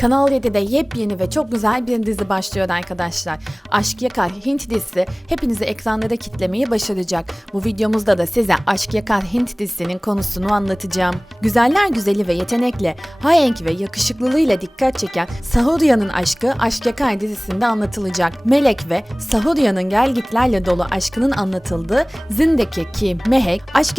Kanal 7'de yepyeni ve çok güzel bir dizi başlıyor arkadaşlar. Aşk Yakar Hint dizisi hepinizi ekranlara kitlemeyi başaracak. Bu videomuzda da size Aşk Yakar Hint dizisinin konusunu anlatacağım. Güzeller güzeli ve yetenekle, hayenk ve yakışıklılığıyla dikkat çeken Sahurya'nın aşkı Aşk Yakar dizisinde anlatılacak. Melek ve Sahurya'nın gelgitlerle dolu aşkının anlatıldığı Zindeki ki Mehek Aşk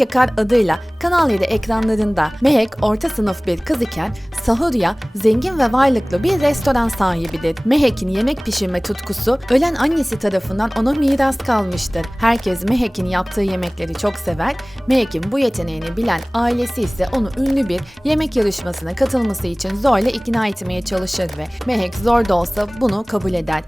Yakar adıyla Kanal 7 ekranlarında. Mehek orta sınıf bir kız iken Sahurya zengin ve varlıklı bir restoran sahibidir. Mehek'in yemek pişirme tutkusu ölen annesi tarafından ona miras kalmıştır. Herkes Mehek'in yaptığı yemekleri çok sever. Mehek'in bu yeteneğini bilen ailesi ise onu ünlü bir yemek yarışmasına katılması için zorla ikna etmeye çalışır ve Mehek zor da olsa bunu kabul eder.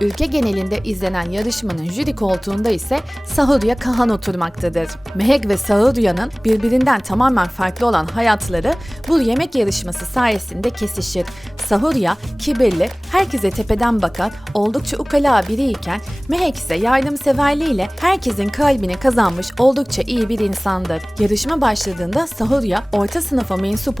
Ülke genelinde izlenen yarışmanın jüri koltuğunda ise Sahurya Kahan oturmaktadır. Mehek ve Sahurya'nın birbirinden tamamen farklı olan hayatları bu yemek yarışması sayesinde kesişir. Sahurya kibirli, herkese tepeden bakar, oldukça ukala biriyken Mehek ise yardımseverliğiyle herkesin kalbini kazanmış oldukça iyi bir insandır. Yarışma başladığında Sahurya orta sınıfa mensup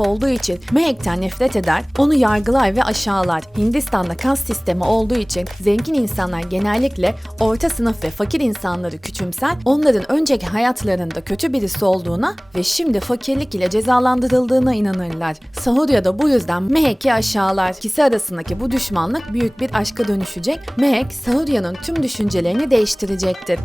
olduğu için Mehek'ten nefret eder, onu yargılar ve aşağılar. Hindistan'da kas sistemi olduğu için zengin insanlar genellikle orta sınıf ve fakir insanları küçümser, onların önceki hayatlarında kötü birisi olduğuna ve şimdi fakirlik ile cezalandırıldığına inanırlar. Sahurya da bu yüzden Mehek'i aşağılar. İkisi arasındaki bu düşmanlık büyük bir aşka dönüşecek. Mehek, Sahurya'nın tüm düşüncelerini değiştirecektir.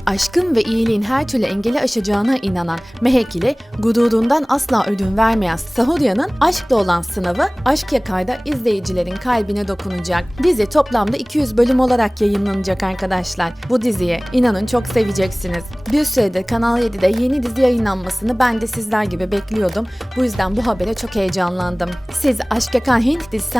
Aşkın ve iyiliğin her türlü engeli aşacağına inanan Mehek ile gururundan asla ödün vermeyen Sahurya'nın aşkla olan sınavı Aşk Yakar'da izleyicilerin kalbine dokunacak. Dizi toplamda 200 bölüm olarak yayınlanacak arkadaşlar. Bu diziyi inanın çok seveceksiniz. Bir süredir Kanal 7'de yeni dizi yayınlanmasını ben de sizler gibi bekliyordum. Bu yüzden bu habere çok heyecanlandım. Siz Aşk Yakan Hint dizisi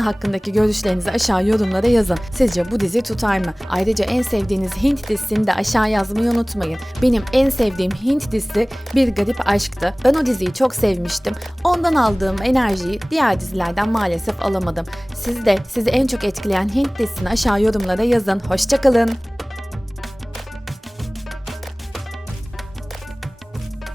hakkındaki görüşlerinizi aşağı yorumlara yazın. Sizce bu dizi tutar mı? Ayrıca en sevdiğiniz Hint dizisini de aşağı yazmayı unutmayın. Benim en sevdiğim Hint dizisi Bir Garip Aşktı. Ben o diziyi çok sevmiştim. Ondan aldığım enerjiyi diğer dizilerden maalesef alamadım. Siz de sizi en çok etkileyen Hint dizisini aşağı yorumlara yazın. Hoşçakalın.